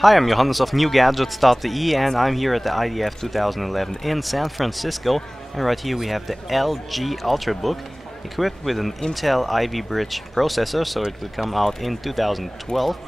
Hi, I'm Johannes of NewGadgets.de and I'm here at the IDF 2011 in San Francisco and right here we have the LG Ultrabook equipped with an Intel Ivy Bridge processor so it will come out in 2012.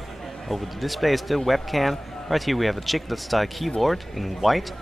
Over the display is the webcam. Right here we have a chiclet style keyboard in white,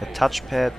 a touchpad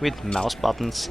with mouse buttons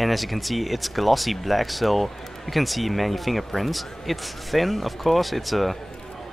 and as you can see it's glossy black so you can see many fingerprints. It's thin of course, it's a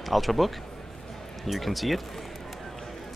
Ultrabook you can see it.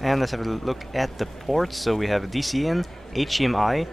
And let's have a look at the ports. So we have a DC in, HDMI,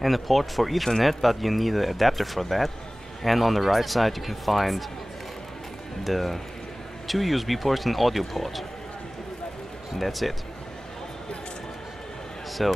and a port for Ethernet, but you need an adapter for that. And on the right side you can find the two USB ports and audio port. And that's it. So,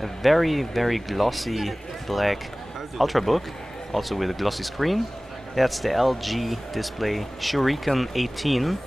a very, very glossy black Ultrabook, also with a glossy screen. That's the LG display Shuriken 18